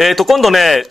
えっ、と、今度ね、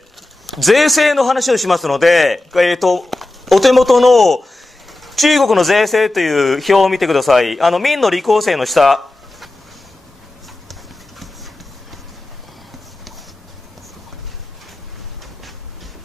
税制の話をしますので、えっ、と、お手元の中国の税制という表を見てください。あの、民の理工生の下。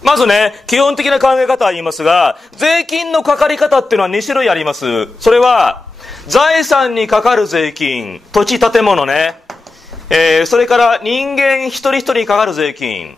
まずね、基本的な考え方は言いますが、税金のかかり方っていうのは2種類あります。それは、財産にかかる税金、土地建物ね、えー、それから人間一人一人にかかる税金。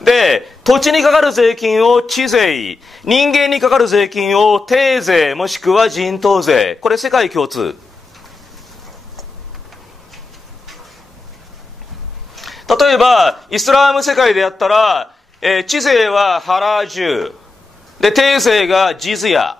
で、土地にかかる税金を地税、人間にかかる税金を定税もしくは人頭税。これ世界共通。例えば、イスラーム世界でやったら、えー、地税はハラージュ。で、定税がジズヤ。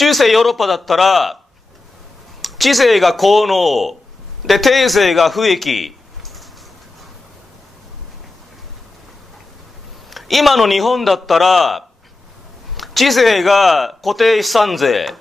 中世ヨーロッパだったら、地税が効能。で、定税が不益。今の日本だったら、地税が固定資産税、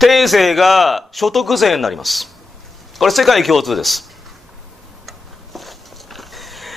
定税が所得税になります。これ世界共通です。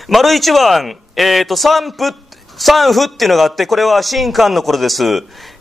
丸一番、えっ、ー、と、三府、三府っていうのがあって、これは新漢の頃です。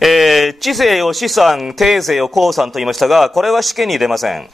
えー、地税を資産、定税を公産と言いましたが、これは試験に出ません。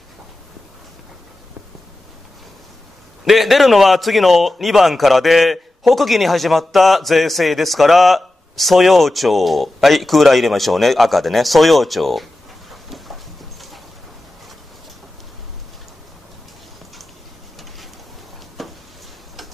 で、出るのは次の2番からで、北紀に始まった税制ですから、素養庁。はい、空欄入れましょうね。赤でね。素養庁。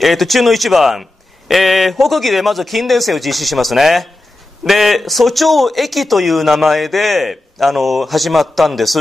えっ、ー、と、中の1番、えー、北紀でまず近電線を実施しますね。で、蘇長駅という名前で、あの、始まったんです。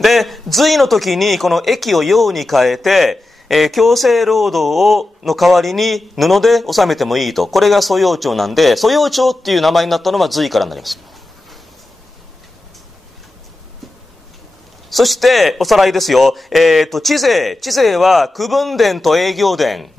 で、隋の時にこの駅を用に変えて、えー、強制労働をの代わりに布で収めてもいいと。これが蘇養町なんで、蘇養町っていう名前になったのは隋からになります。そして、おさらいですよ。えっ、ー、と、地税。地税は、区分田と営業田。ね。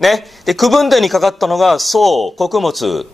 で、区分田にかかったのが、宋、穀物。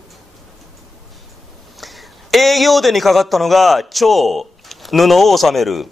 営業田にかかったのが、蝶、布を収める。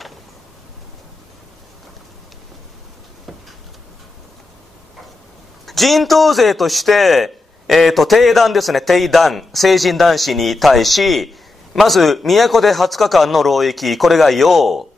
人頭税として、えっ、ー、と、定団ですね。定団。成人男子に対し、まず、都で20日間の労役。これが用。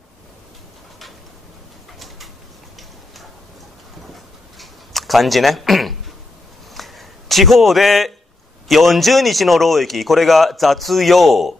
漢字ね。地方で40日の労役、これが雑用。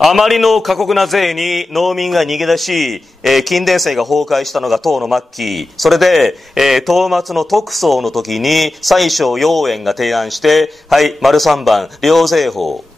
あまりの過酷な税に農民が逃げ出し、えー、近電制が崩壊したのが唐の末期。それで、えー、東末の特捜の時に、西省陽園が提案して、はい、丸三番、両税法。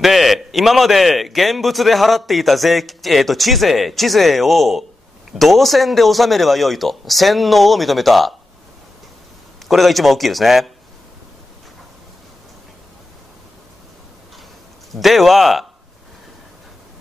で、今まで現物で払っていた税、えっ、ー、と、地税、地税を銅線で納めればよいと、洗脳を認めた。これが一番大きいですね。では、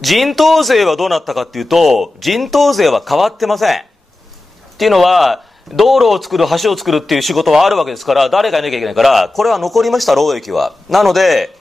人頭税はどうなったかっていうと、人頭税は変わってません。っていうのは、道路を作る、橋を作るっていう仕事はあるわけですから、誰かいなきゃいけないから、これは残りました、労役は。なので、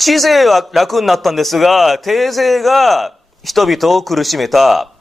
地税は楽になったんですが、定税が人々を苦しめた。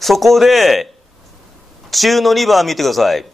そこで、中の2番見てください。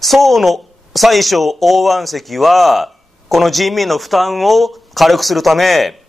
宋の最小大湾石は、この人民の負担を軽くするため、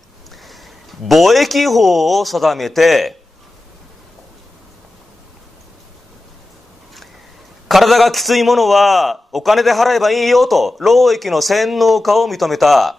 貿易法を定めて、体がきついものはお金で払えばいいよと労役の洗脳化を認めた。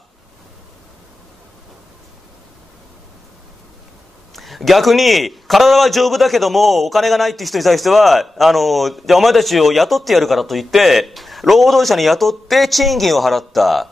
逆に体は丈夫だけどもお金がないっていう人に対してはあのじゃあお前たちを雇ってやるからと言って労働者に雇って賃金を払った。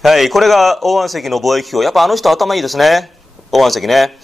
はいこれが大安石の貿易法やっぱあの人頭いいですね。大安石ね。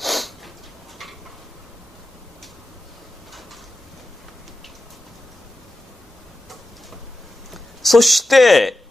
そして、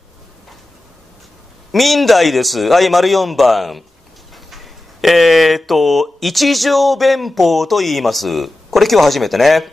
民代です。はい、丸4番。えー、っと、一条弁法と言います。これ今日初めてね。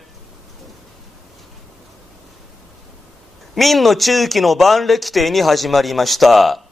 明の中期の万暦帝に始まりました。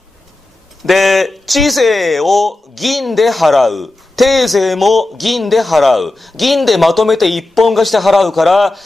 で、地税を銀で払う。定税も銀で払う。銀でまとめて一本化して払うから、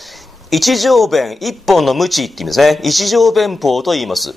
一条弁、一本の無知って言いますね。一条弁法と言います。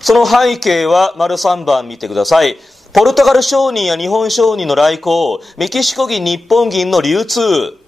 その背景は丸3番見てください。ポルトガル商人や日本商人の来航、メキシコ銀、日本銀の流通。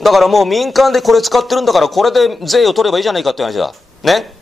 だからもう民間でこれ使ってるんだからこれで税を取ればいいじゃないかって話だ。ね。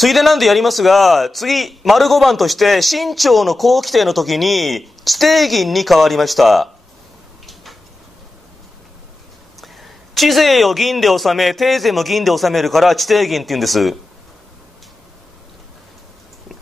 ついでなんでやりますが、次、丸5番として、清朝の後期帝の時に、地底銀に変わりました。地税を銀で納め、定税も銀で納めるから地底銀って言うんです。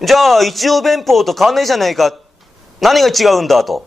じゃあ、一応弁法と変わんないじゃないか。何が違うんだと。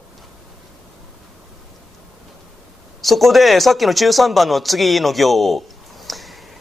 そこで、さっきの中3番の次の行を、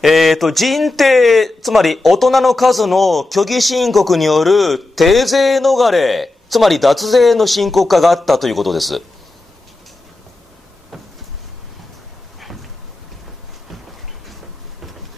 えっ、ー、と、人定、つまり大人の数の虚偽申告による定税逃れ、つまり脱税の申告化があったということです。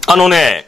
あのね、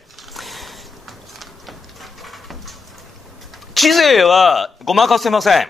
地税はごまかせません。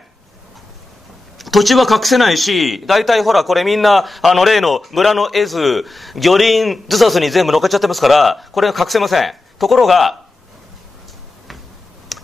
土地は隠せないし、大体ほら、これみんな、あの、例の村の絵図、魚輪、図札に全部乗っかっちゃってますから、これは隠せません。ところが、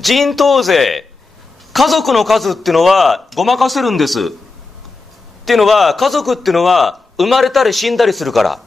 人頭税、家族の数っていうのはごまかせるんです。っていうのは、家族っていうのは生まれたり死んだりするから。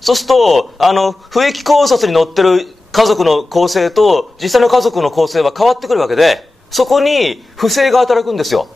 そうすると、あの、不益考察に載ってる家族の構成と、実際の家族の構成は変わってくるわけで、そこに不正が働くんですよ。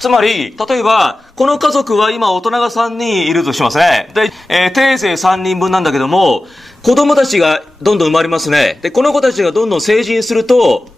つまり、例えば、この家族は今大人が3人いるとしますね。で、えー、定税3人分なんだけども、子供たちがどんどん生まれますね。で、この子たちがどんどん成人すると、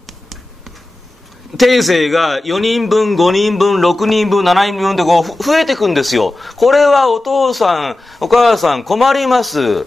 定税が4人分、5人分、6人分、7人分でこう増えていくんですよ。これはお父さん、お母さん困ります。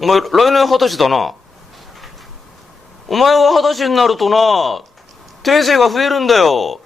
お前、来年二十歳だな。お前は二十歳になるとな、定税が増えるんだよ。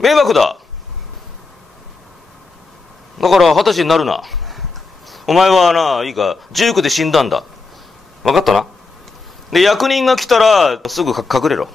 迷惑だ。だから二十歳になるな。お前はな、いいか、19で死んだんだ。分かったなで役人が来たらすぐ隠れろ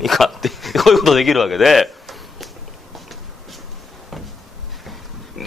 いいかって こういうことできるわけで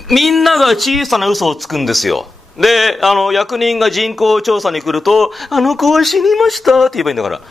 みんなが小さな嘘をつくんですよであの役人が人口調査に来ると「あの子は死にました」って言えばいいんだから。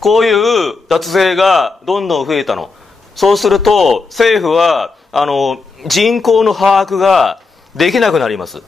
こういう脱税がどんどん増えたの。そうすると政府はあの人口の把握ができなくなります。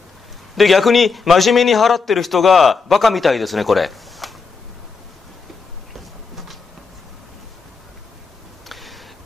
で逆に真面目に払ってる人がバカみたいですねこれ。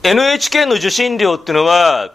NHK の受信料っていうのは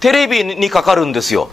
テレビにかかるんですよ。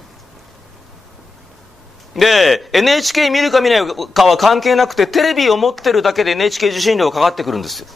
で NHK 見るか見ないかは関係なくてテレビを持ってるだけで NHK 受信料がかかってくるんですよ。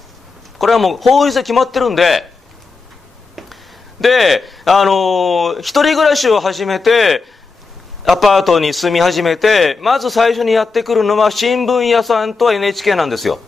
これはもう法律で決まってるんで。であのー、一人暮らしを始めてアパートに住み始めてまず最初にやってくるのは新聞屋さんと NHK なんですよ。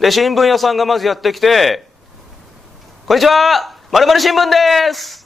で新聞屋さんがまずやってきて「こんにちはまるまる新聞です」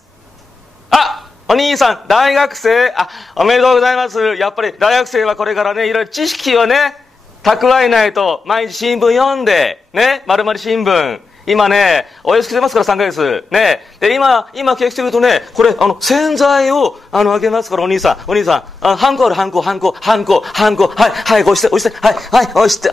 あお兄さん大学生あおめでとうございますやっぱり大学生はこれからねいろいろ知識をね蓄えないと毎日新聞読んでねまるまる新聞今ね、お安く出ますから3ヶ月。ね。で、今、今契約してるとね、これ、あの、洗剤を、あの、あげますから、お兄さん、お兄さん、あハンコある、ハンコ、ハンコ、ハンコ、ハンコ、はい、はい、押して、押して、はい、はい、押して。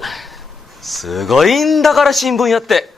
すごいんだから新聞やって。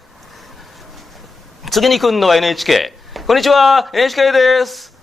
次に来るのは NHK。こんにちは、NHK です。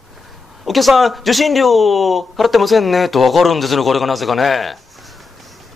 お客さん、受信料払ってませんね、とわかるんですね、これがなぜかね。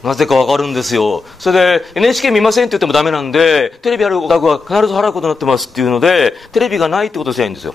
なぜかわかるんですよ。それで NHK 見ませんって言ってもダメなんで、テレビある額は必ず払うことになってますっていうので、テレビがないってことじゃないんですよ。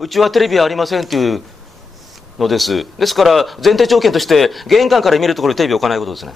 うちはテレビありませんっていうのです。ですから前提条件として玄関から見るところにテレビ置かないことですね。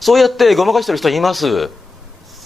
そうやってごまかしてる人います。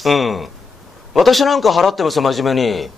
うん私なんか払ってますよ真面目に。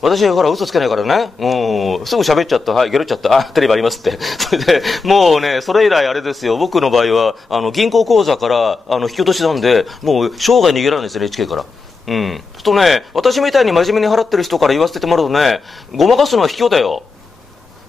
私ほら嘘つけないからね。うんすぐ喋っちゃった。はいゲロっちゃった。あテレビありますって。それでもうねそれ以来あれですよ。僕の場合はあの銀行口座からあの引き落としなんでもう生涯逃げられないです NHK から。うん。とね私みたいに真面目に払ってる人から言わせてもらうとねごまかすのは卑怯だよ。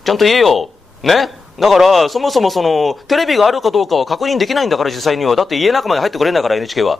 ちゃんと言えよ。ね。だからそもそもそのテレビがあるかどうかは確認できないんだから実際には。だって家の中まで入ってくれないから NHK は。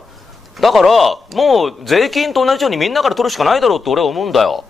だからもう税金と同じようにみんなから取るしかないだろうって俺は思うんだよ。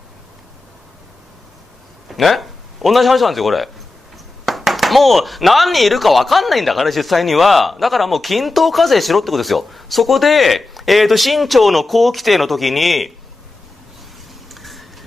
ね？同じ話なんですよこれ。もう何人いるか分かんないんだから実際には。だからもう均等課税しろってことですよ。そこで、えーと、新朝の後期定の時に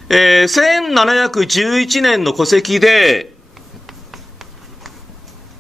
えー、1711年の戸籍で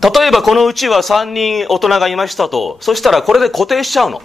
例えばこのうちは3人大人がいましたと。そしたらこれで固定しちゃうの。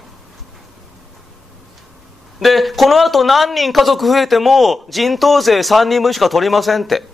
でこの後何人家族増えても人頭税3人分しか取りませんって。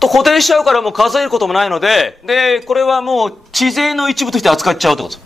と固定しちゃうからもう数えることもないのででこれはもう地税の一部として扱っちゃうってこと。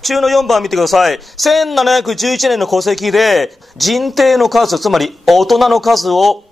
中の4番見てください。1711年の戸籍で人定の数つまり大人の数を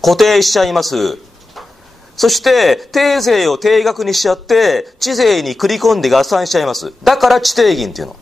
固定しちゃいます。そして定税を定額にしちゃって地税に繰り込んで合算しちゃいます。だから地定銀っていうの。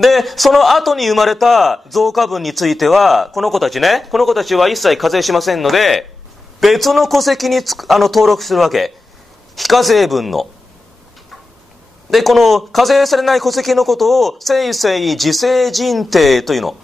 でその後に生まれた増加分についてはこの子たちねこの子たちは一切課税しませんので別の戸籍につくあの登録するわけ。非課税分の。でこの課税されない戸籍のことを生成自生人定というの。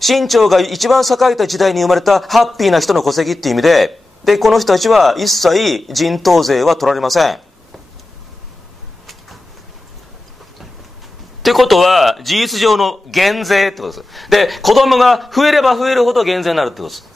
清朝が一番栄えた時代に生まれたハッピーな人の戸籍っていう意味ででこの人たちは一切人頭税は取られません。ってことは事実上の減税ってことです。で子供が増えれば増えるほど減税になるってことです。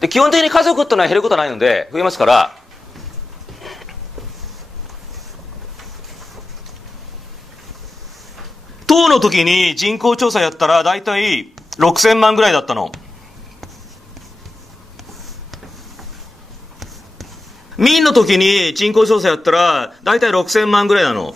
で基本的に家族っていうのは減ることはないので増えますから党の時に人口調査やったら大体6000万ぐらいだったの。民の時に人口調査やったら大体6000万ぐらいなの。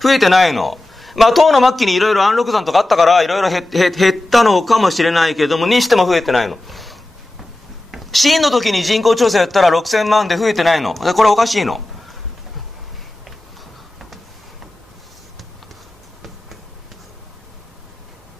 増えてないの。まあ党の末期にいろいろ安禄山とかあったからいろいろ減ったのかもしれないけどもにしても増えてないの。真の時に人口調査やったら6000万で増えてないの。これおかしいの。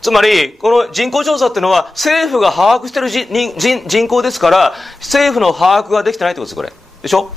つまり、この人口調査っていうのは、政府が把握してる人人口ですから、政府の把握ができてないってことです、これ。でしょ？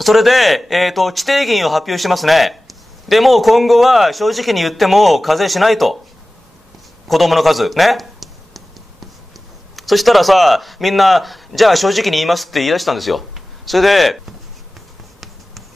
それで、えっ、ー、と、地定銀を発表しますね。で、もう今後は正直に言っても課税しないと。子供の数。ね。そしたらさ、みんな、じゃあ正直に言いますって言い出したんですよ。それで、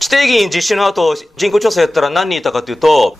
地定銀実施の後、人口調査やったら何人いたかというと、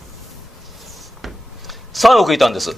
3億いたんです。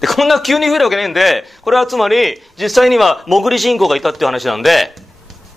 でこんな急に増えるわけないんでこれはつまり実際には潜り人口がいたっていう話なんで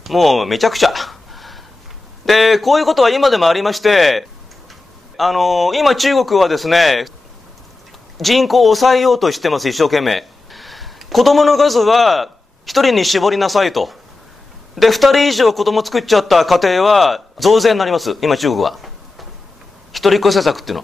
もうめちゃくちゃ。でこういうことは今でもありましてあの今中国はですね人口を抑えようとしてます一生懸命。子供の数は1人に絞りなさいと。で2人以上子供作っちゃった家庭は増税になります今中国は。一人っ子政策っていうの。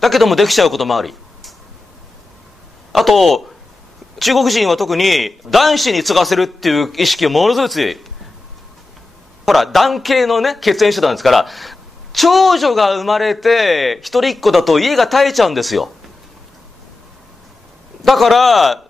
だけどもできちゃうこともあり。あと中国人は特に男子に継がせるっていう意識がものすごい強い。ほら男系のね血縁手段ですから長女が生まれて一人っ子だと家が耐えちゃうんですよ。だから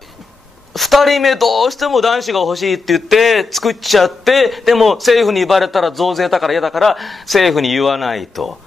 2人目どうしても男子が欲しいって言って作っちゃってでも政府に言われたら増税だから嫌だから政府に言わないと。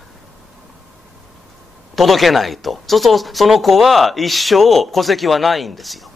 届けないと。そうするとその子は一生戸籍はないんですよ。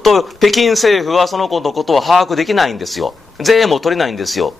と北京政府はその子のことを把握できないんですよ。税も取れないんですよ。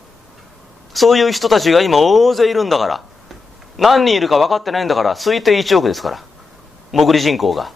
そういう人たちが今大勢いるんだから。何人いるか分かってないんだから。推定1億ですから。潜り人口が。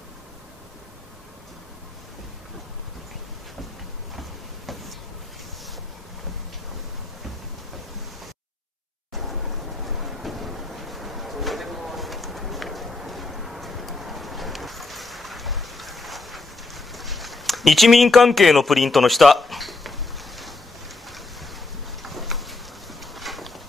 日民関係のプリントの下。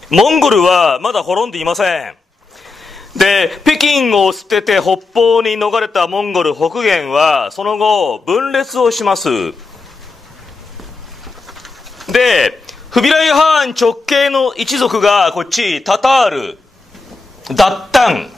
モンゴルはまだ滅んでいません。で北京を捨てて北方に逃れたモンゴル北元はその後分裂をします。でフビライハーン直系の一族がこっちタタール。脱炭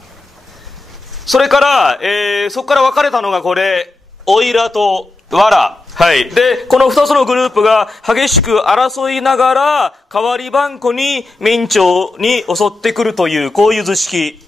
それから、えー、そこから分かれたのがこれオイラとワラはい。で、この二つのグループが激しく争いながら、代わり番号に明朝に襲ってくるという、こういう図式。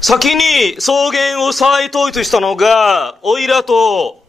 先に草原を再統一したのが、オイラと、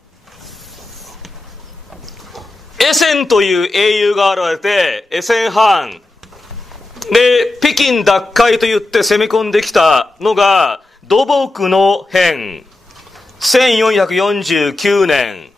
エセンという英雄が現れて、エセンハーン。で、北京奪回と言って攻め込んできたのが、土木の変。1449年、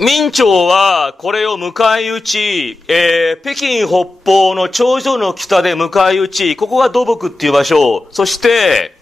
明朝はこれを迎え撃ち、えー、北京北方の頂上の北で迎え撃ち、ここが土木っていう場所、そして、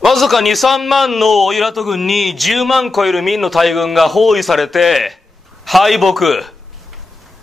わずか2、3万のオイラト軍に10万超える民の大軍が包囲されて、敗北。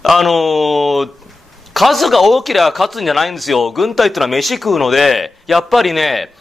あのー、数が多ければ勝つんじゃないんですよ。軍隊っていうのは飯食うので、やっぱりね、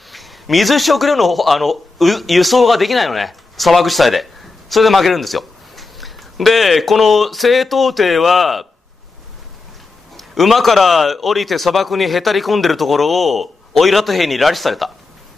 水食料のあの輸送ができないのね。砂漠地帯で。それで負けるんですよ。で、この正統帝は、馬から降りて砂漠にへたり込んでるところを、オイラト兵に拉致された。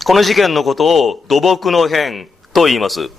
この事件のことを土木の変と言います。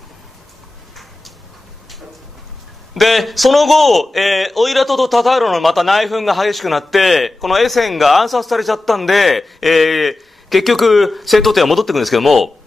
で、その後、えー、オイラトとタタールのまた内紛が激しくなって、このエセンが暗殺されちゃったんで、えー、結局、戦闘艇は戻ってくるんですけども、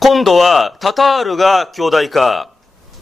今度はタタールが兄弟化。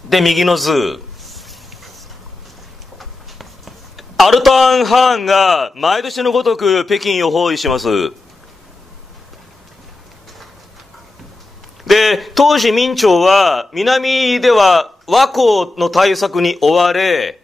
で、右の図。アルタン・ハーンが毎年のごとく北京を包囲します。で、当時明朝は南では和光の対策に追われ、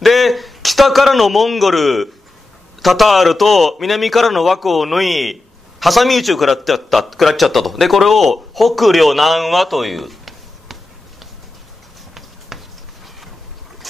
で、北からのモンゴル、タタールと南からの和光に挟み撃ちを食らっちゃった、食らっちゃったと。で、これを北領南和という。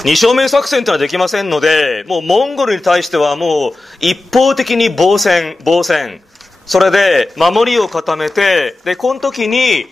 二正面作戦というのはできませんので、もうモンゴルに対してはもう一方的に防戦、防戦。それで守りを固めて、で、この時に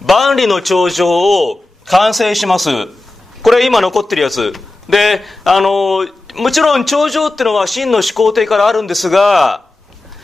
万里の長城を完成します。これ今残ってるやつ。で、あの、もちろん頂上っていうのは真の始皇帝からあるんですが、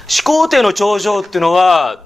始皇帝の頂上っていうのは、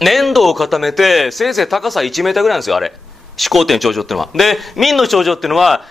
粘土を固めて、せいぜい高さ1メーターぐらいなんですよ、あれ。始皇帝の頂上っていうのは。で、明の頂上っていうのは、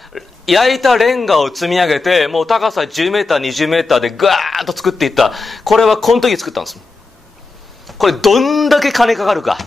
焼いたレンガを積み上げて、もう高さ10メーター、20メーターでガーッと作っていった。これはこの時作ったんです。これどんだけ金かかるか。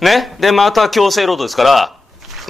ね。で、また強制労働ですから、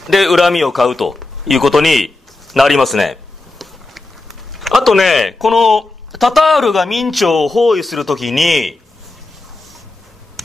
で、恨みを買うということになりますね。あとね、この、タタールが明朝を包囲するときに、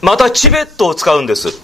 またチベットを使うんです。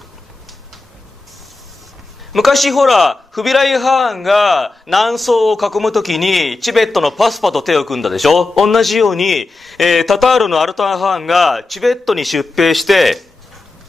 昔ほら、フビライハーンが南宋を囲むときに、チベットのパスパと手を組んだでしょ？同じように、えー、タタールのアルタンハーンがチベットに出兵して、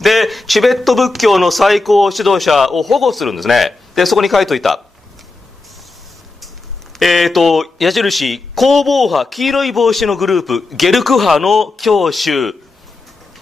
で、チベット仏教の最高指導者を保護するんですね。で、そこに書いといた。えっ、ー、と、矢印、弘法派、黄色い帽子のグループ、ゲルク派の教主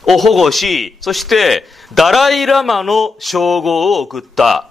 を保護し、そして、ダライラマの称号を送った、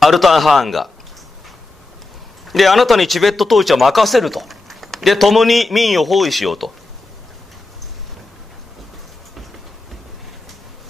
アルタンハーンが。で、あなたにチベット統治は任せると。で、共に民を包囲しようと。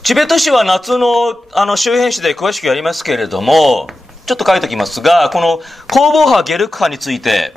チベット史は夏のあの周辺史で詳しくやりますけれども、ちょっと書いておきますが、この攻防派、ゲルク派について、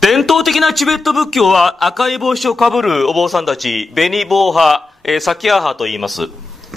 伝統的なチベット仏教は赤い帽子をかぶるお坊さんたち、紅坊派、えー、サキア派と言います。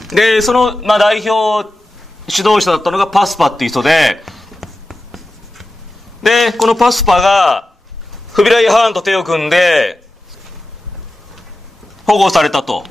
で、その、まあ、代表指導者だったのがパスパっていう人で、で、このパスパが、フビライ・ハーンと手を組んで保護されたと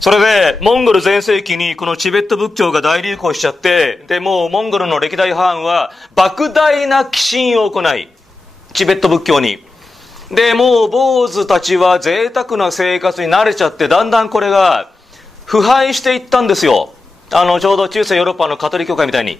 それで、モンゴル全盛期にこのチベット仏教が大流行しちゃって、で、もうモンゴルの歴代藩は莫大な寄進を行い、チベット仏教に。で、もう坊主たちは贅沢な生活に慣れちゃって、だんだんこれが腐敗していったんですよ。あの、ちょうど中世ヨーロッパのカトリック教会みたいに。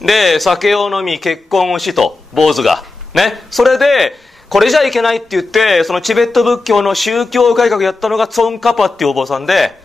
で、酒を飲み、結婚をしと、坊主が。ね。それで、これじゃいけないって言って、そのチベット仏教の宗教改革やったのがツォンカパっていうお坊さんで、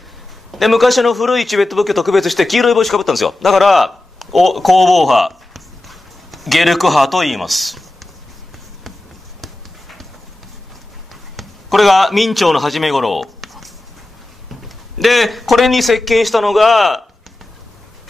で、昔の古いチベット仏教と区別して黄色い帽子かぶったんですよ。だから、お、工房派、ゲルク派と言います。これが明朝の初め頃。で、これに接近したのが、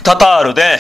タタールで、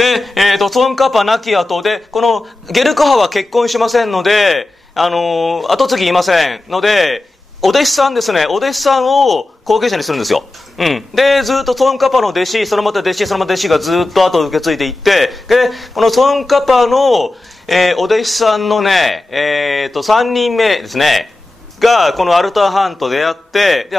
で、えっ、ー、と、ソンカパ亡き後で、このゲルカハは結婚しませんので、あのー、後継ぎいませんので、お弟子さんですね、お弟子さんを後継者にするんですよ。うん。で、ずっとソンカパの弟子、そのまた弟子、そのまた弟子がずっと後を受け継いでいって、で、このソンカパの、えー、お弟子さんのね、えっ、ー、と、3人目ですね、が、このアルターハンと出会って、で、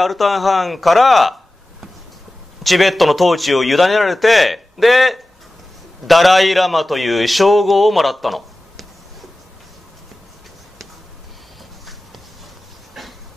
アルターハンから、チベットの統治を委ねられて、で、ダライ・ラマという称号をもらったの。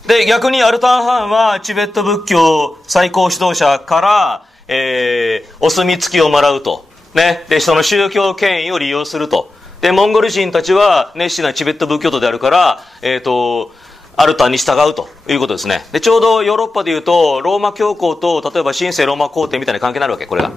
で逆にアルタンハンはチベット仏教最高指導者から、えー、お墨付きをもらうと、ね、でその宗教権威を利用すると。でモンゴル人たちは熱心なチベット仏教徒であるから、えーと、アルタンに従うということですね。でちょうどヨーロッパでいうとローマ教皇と例えば神聖ローマ皇帝みたいな関係になるわけこれが。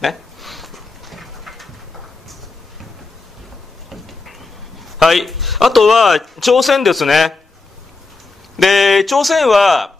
ね。はい。あとは、朝鮮ですね。で、朝鮮は、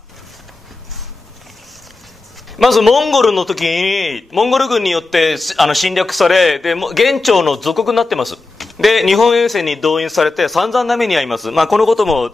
まずモンゴルの時に、モンゴル軍によってあの侵略され、で、元朝の属国になってます。で、日本衛星に動員されて散々な目に遭います。まあ、このことも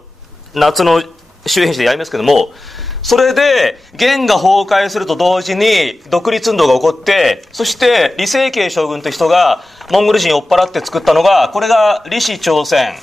夏の周辺誌でやりますけども、それで、元が崩壊すると同時に独立運動が起こって、そして李成慶将軍という人がモンゴル人を追っ払って作ったのが、これが李氏朝鮮。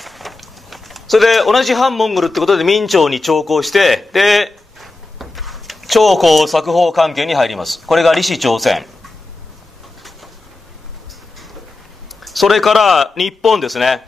それで同じ反モンゴルってことで明朝に徴工して、で、朝貢作法関係に入ります。これが李氏朝鮮。それから日本ですね。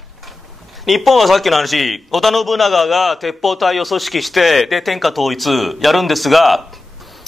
日本はさっきの話、織田信長が鉄砲隊を組織して、で、天下統一やるんですが、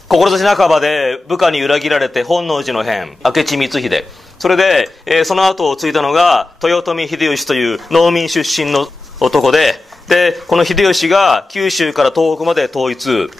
志半ばで部下に裏切られて本能寺の変、明智光秀。それで、えー、その後を継いだのが、豊臣秀吉という農民出身の男で、で、この秀吉が九州から東北まで統一。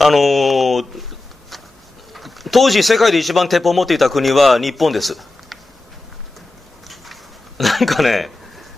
あのー、当時世界で一番鉄砲を持っていた国は日本です。なんかね、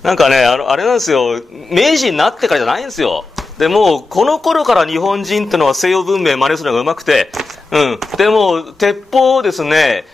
なんかね、あの、あれなんですよ、明治になってからじゃないんですよ。でも、この頃から日本人ってのは西洋文明真似するのがうまくて、うん。でも、鉄砲をですね、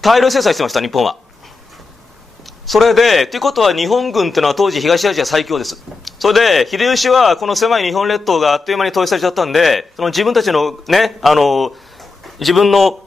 大量制裁してました、日本は。それで、ということは日本軍っていうのは当時東アジア最強です。それで、秀吉はこの狭い日本列島があっという間に統一されちゃったんで、その自分たちのね、あの、自分の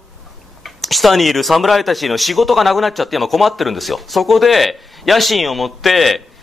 下にいる侍たちの仕事がなくなっちゃって今困ってるんですよ。そこで野心を持って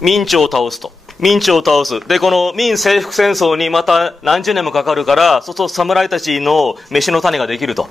明朝を倒すと。明朝を倒す。で、この明征服戦争にまた何十年もかかるから、そうすると侍たちの飯の種ができると。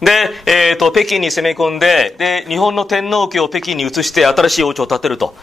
で、えっ、ー、と、北京に攻め込んで、で、日本の天皇家を北京に移して新しい王朝を建てると。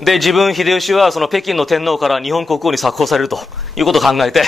で、自分、秀吉はその北京の天皇から日本国王に作法されるということを考えて、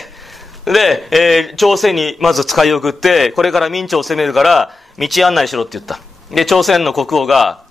で、えー、朝鮮にまず使い送って、これから明朝を攻めるから、道案内しろって言った。で、朝鮮の国王が、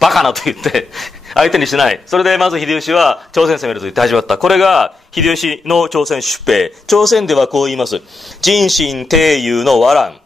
バカなと言って相手にしない。それでまず秀吉は朝鮮攻めると言って始まった。これが秀吉の朝鮮出兵。朝鮮ではこう言います。人心帝友の和乱。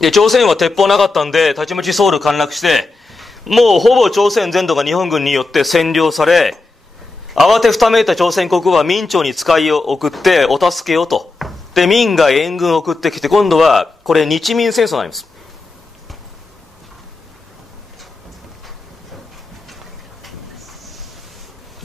で、朝鮮は鉄砲なかったんで、たちまちソウル陥落して、もうほぼ朝鮮全土が日本軍によって占領され、慌てふためいた朝鮮国は明朝に使いを送ってお助けをと。で、明が援軍を送ってきて、今度はこれ日明戦争になります。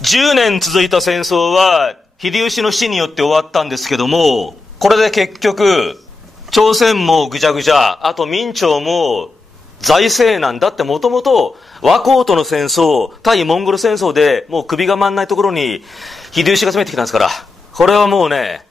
10年続いた戦争は秀吉の死によって終わったんですけども、これで結局、朝鮮もぐちゃぐちゃ、あと明朝も財政難だってもともと和光との戦争、対モンゴル戦争でもう首が回んないところに秀吉が攻めてきたんですから、これはもうね、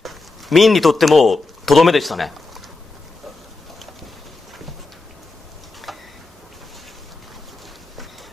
明にとってもとどめでしたね。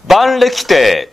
万暦帝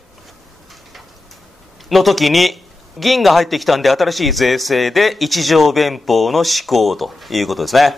の時に銀が入ってきたんで新しい税制で一条弁法の施行ということですね。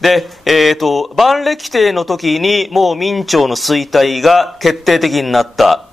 で、えっ、ー、と、万暦帝の時にもう明朝の衰退が決定的になった。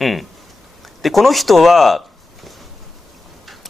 うん。で、この人は、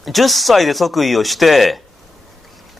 10歳で即位をして、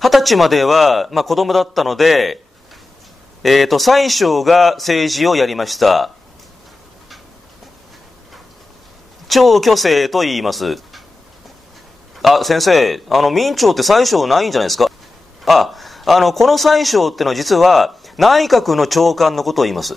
20歳までは、まあ、子供だったので、えっ、ー、と、宰相が政治をやりました。超虚勢と言います。あ、先生、あの、明朝って宰相ないんじゃないですか？あ、あの、この宰相っていうのは実は内閣の長官のことを言います。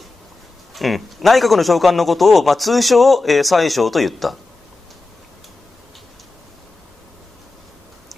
うん。内閣の長官のことを、まあ、通称、えー、宰相と言った。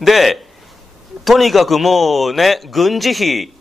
で、とにかくもうね、軍事費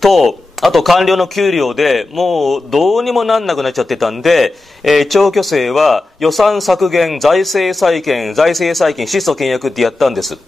と、あと官僚の給料でもうどうにもなんなくなっちゃってたんで、えー、長挙制は予算削減、財政再建、財政再建、質素倹約ってやったんです。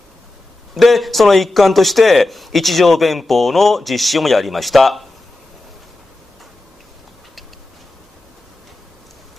で、その一環として、一条弁法の実施もやりました。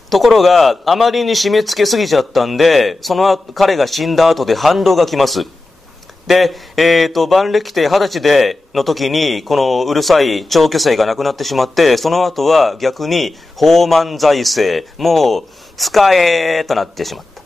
ところが、あまりに締め付けすぎちゃったんで、その彼が死んだ後で反動が来ます。で、えっ、ー、と、万暦帝二十歳での時に、このうるさい長居生がなくなってしまって、その後は逆に、放満財政、もう、使えとなってしまった。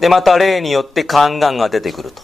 で、また例によって宦官が出てくると。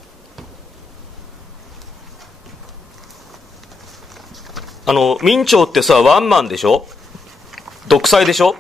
あの、明朝ってさ、ワンマンでしょ？独裁でしょ？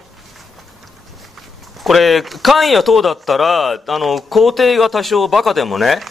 これ、官や党だったら、あの、皇帝が多少バカでもね、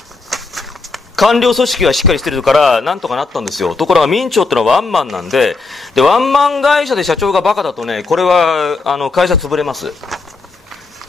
官僚組織がしっかりしてるから、なんとかなったんですよ。ところが明朝ってのはワンマンなんで、で、ワンマン会社で社長がバカだとね、これは、あの、会社潰れます。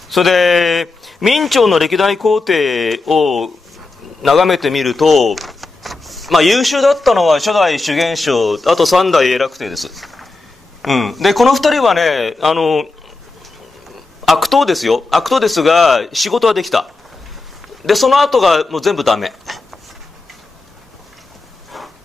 それで、明朝の歴代皇帝を眺めてみると、まあ、優秀だったのは初代主元将、あと三代永楽帝です。うん。で、この二人はね、あの、悪党ですよ。悪党ですが、仕事はできた。で、その後がもう全部ダメ。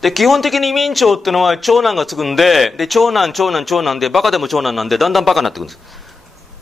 で、基本的に明朝っていうのは長男がつくんで、で、長男、長男、長男で、バカでも長男なんで、だんだんバカになってくるんです。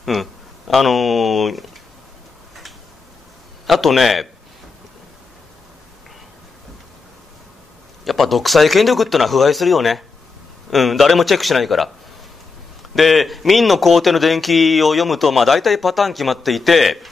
うん。あのー、あとね、やっぱ独裁権力っていうのは腐敗するよね。うん、誰もチェックしないから。で、明の皇帝の伝記を読むと、まあ大体パターン決まっていて、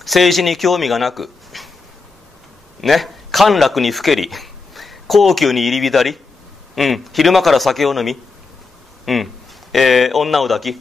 政治に興味がなく、ね、陥落にふけり、高級に入り浸り、うん、昼間から酒を飲み、うん、えー、女を抱き、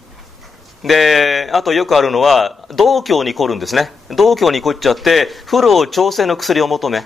で、あとよくあるのは、道教に凝るんですね。道教に凝っちゃって、不老調整の薬を求め、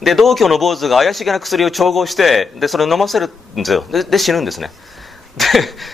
で道教の坊主が怪しげな薬を調合してでそれを飲ませるんですよ。でで死ぬんですね。で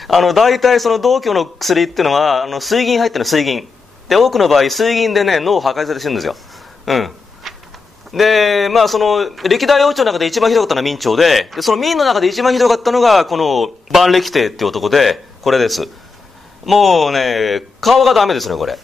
あの大体その道教の薬っていうのはあの水銀入ってるの水銀。で多くの場合水銀でね脳を破壊されて死ぬんですよ。うん。でまあその歴代王朝の中で一番ひどかったのは明朝でその明の中で一番ひどかったのがこの万暦帝っていう男でこれです。もうね顔がダメですねこれ。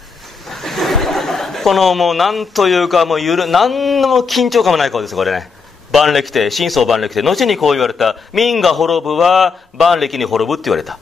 このもうなんというかもうゆる何の緊張感もない顔ですこれね。万暦帝真相万暦帝後にこう言われた民が滅ぶは万暦に滅ぶって言われた。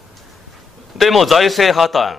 でも財政破綻。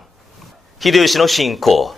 秀吉の信仰。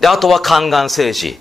であとは宦官政治。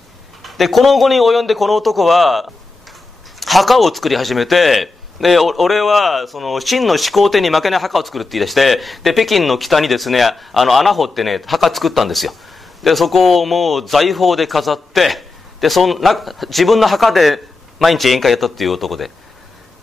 でこの後に及んでこの男は墓を作り始めてで俺はその真の始皇帝に負けない墓を作るって言い出してで北京の北にですねあの穴掘ってね墓作ったんですよ。でそこをもう財宝で飾ってでそんな自分の墓で毎日宴会やったっていう男で。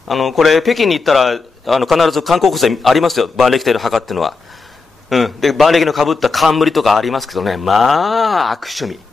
あのこれ北京に行ったらあの必ず韓国祭ありますよ。万暦帝の墓っていうのは、うん、で万暦のかぶった冠とかありますけどね。まあ悪趣味。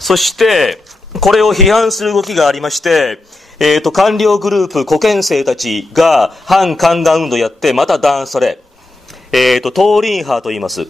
そしてこれを批判する動きがありましてえーと、官僚グループ、古憲生たちが反宦官運動やってまた弾圧されえーと、東林派と言います。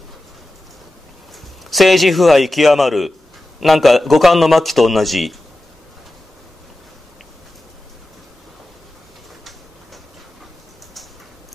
政治腐敗極まるなんか五感の末期と同じ。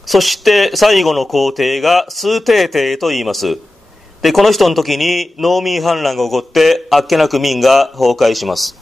そして最後の皇帝が数帝帝と言います。でこの人の時に農民反乱が起こってあっけなく民が崩壊します。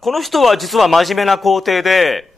この人は実は真面目な皇帝で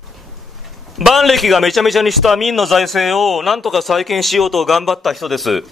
万歴がめちゃめちゃにした民の財政を何とか再建しようと頑張った人です。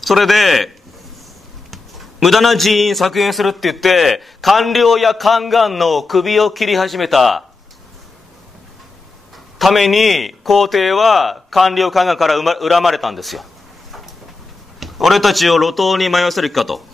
それで無駄な人員削減するって言って官僚や宦官の首を切り始めた。ために皇帝は官僚官官から恨まれたんですよ。俺たちを路頭に迷わせる気かと。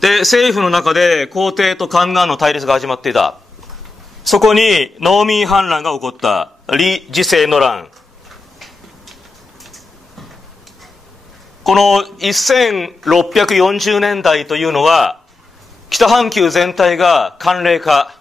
で政府の中で皇帝と宦官の対立が始まっていた。そこに農民反乱が起こった。李治世の乱。この1640年代というのは北半球全体が寒冷化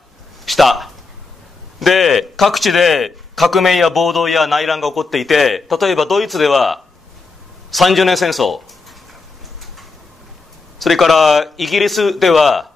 した。で各地で革命や暴動や内乱が起こっていて例えばドイツでは30年戦争。それからイギリスでは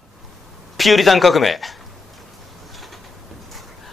ピューリタン革命。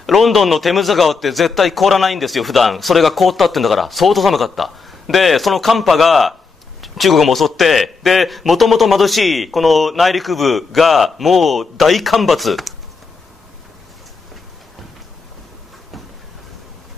ロンドンのテムズ川って絶対凍らないんですよ普段。それが凍ったってんだから。相当寒かった。でその寒波が中国も襲ってでもともと貧しいこの内陸部がもう大干ばつ。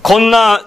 こんな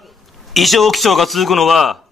異常気象が続くのは、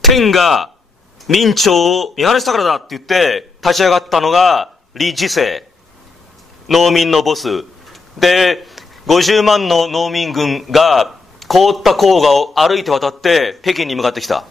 天が明朝を見晴らしたからだって言って立ち上がったのが李治世、農民のボス。で、50万の農民軍が凍った黄河を歩いて渡って北京に向かってきた。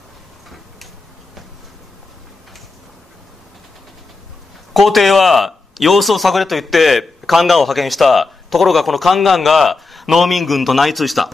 皇帝は様子を探れと言って宦官を派遣した。ところがこの宦官が農民軍と内通した。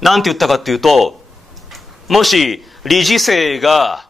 なんて言ったかっていうと、もし理事生が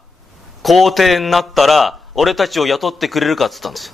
皇帝になったら、俺たちを雇ってくれるかって言ったんですよ。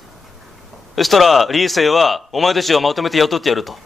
そしたら、理事生は、お前たちをまとめて雇ってやると。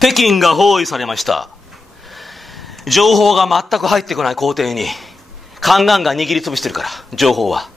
北京が包囲されました。情報が全く入ってこない皇帝に、宦官が握りつぶしてるから、情報は。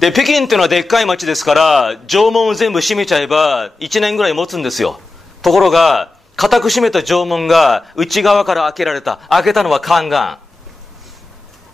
で、北京っていうのはでっかい町ですから、城門を全部閉めちゃえば、1年ぐらい持つんですよ。ところが、固く閉めた城門が内側から開けられた。開けたのは宦官。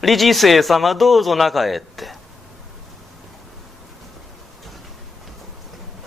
理事生様どうぞ中へって。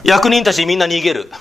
役人たちみんな逃げる。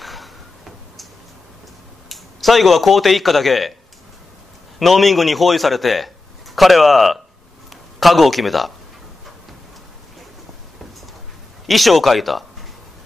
最後は皇帝一家だけ、農民軍に包囲されて、彼は覚悟を決めた。遺書を書いた。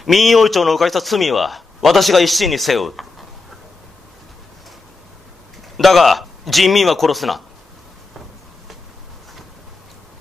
民謡庁の犯した罪は私が一心に背負う。だが人民は殺すな。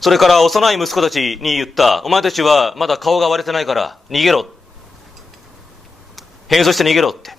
それから幼い息子たちに言った。お前たちはまだ顔が割れてないから逃げろ。変装して逃げろって。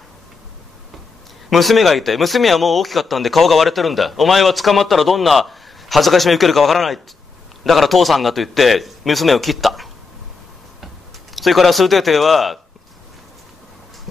娘がいて娘はもう大きかったんで顔が割れてるんだ。お前は捕まったらどんな恥ずかしみを受けるかわからないだから父さんがと言って娘を切った。それから数帝帝は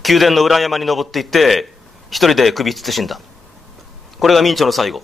宮殿の裏山に登っていって一人で首つって死んだ。これが明朝の最後。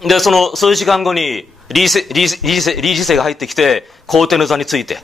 でその数時間後に李治世が入ってきて皇帝の座について。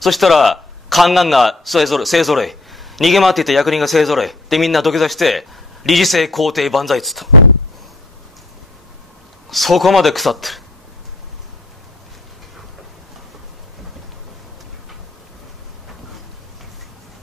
そしたら宦官が勢ぞろ勢ぞろい。逃げ回っていた役人が勢ぞろい。でみんな土下座して理事制皇帝万歳っつった。そこまで腐ってる。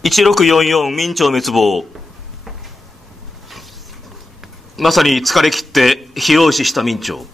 1644明朝滅亡。まさに疲れ切って疲労死した明朝。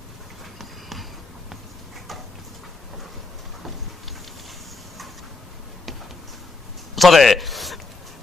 さて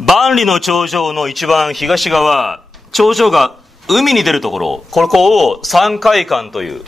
万里の長城の一番東側頂上が海に出るところ。ここを三海館という。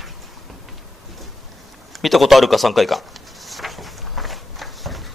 見たことあるか三海館。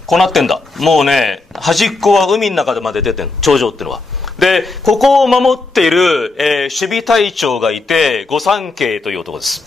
こうなってんだ。もうね端っこは海の中でまで出てん頂上っていうのは。でここを守っている、えー、守備隊長がいて御三家という男です。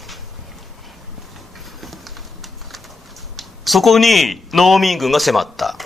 そこに農民軍が迫った。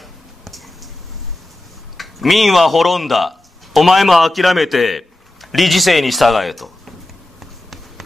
民は滅んだ。お前も諦めて理事制に従えと。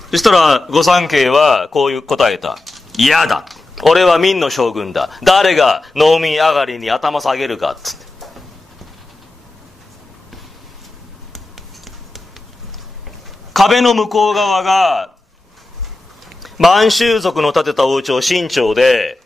そしたら御三家はこういう答えた。嫌だ。俺は民の将軍だ。誰が農民上がりに頭下げるかっつって。壁の向こう側が満州族の建てた王朝清朝で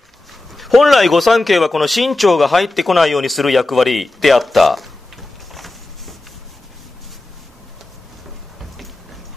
本来御三家はこの清朝が入ってこないようにする役割であった。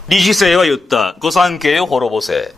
理事制は言った。御三家を滅ぼせ。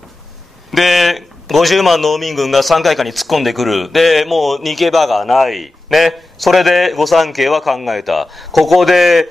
で50万農民軍が三階下に突っ込んでくる。でもう逃げ場がない。ね。それで御三家は考えた。ここで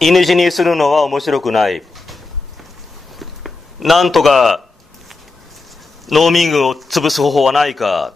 犬死にするのは面白くない。なんとか農民軍を潰す方法はないか。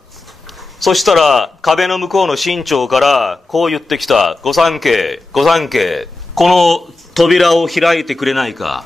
そしたら壁の向こうの新朝からこう言ってきた。御三家御三家この扉を開いてくれないか。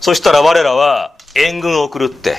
そしたら我らは援軍を送るって。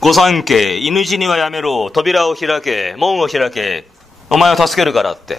御三家犬死にはやめろ扉を開け門を開けお前を助けるからって。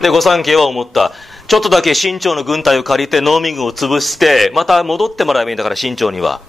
で御三家は思った。ちょっとだけ新朝の軍隊を借りて農民軍を潰してまた戻ってもらえばいいんだから新朝には。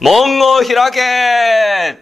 門を開け!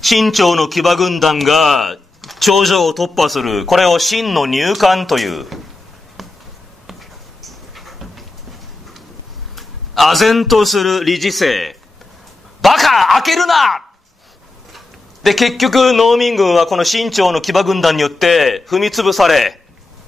清朝の騎馬軍団が頂上を突破するこれを真の入管という。唖然とする理事制バカ開けるなで、結局、農民軍はこの清朝の騎馬軍団によって踏み潰され、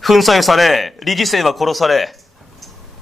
粉砕され、理事制は殺され、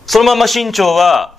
そのまま清朝は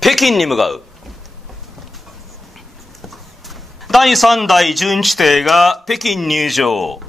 北京に向かう。第三代巡地帝が北京入場。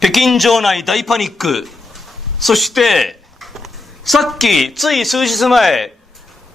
北京城内大パニック。そして、さっき、つい数日前、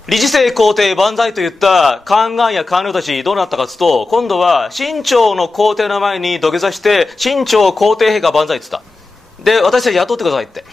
理事制皇帝万歳といった宦官や官僚たちどうなったかというと、今度は清朝の皇帝の前に土下座して、清朝皇帝陛下万歳って言った。で、私たち雇ってくださいって。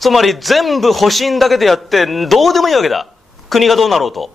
つまり全部保身だけでやって、どうでもいいわけだ。国がどうなろうと。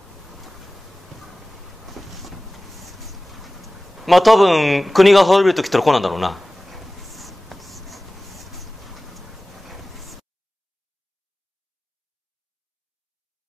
まあ多分、国が滅びるときってのはこうなんだろうな。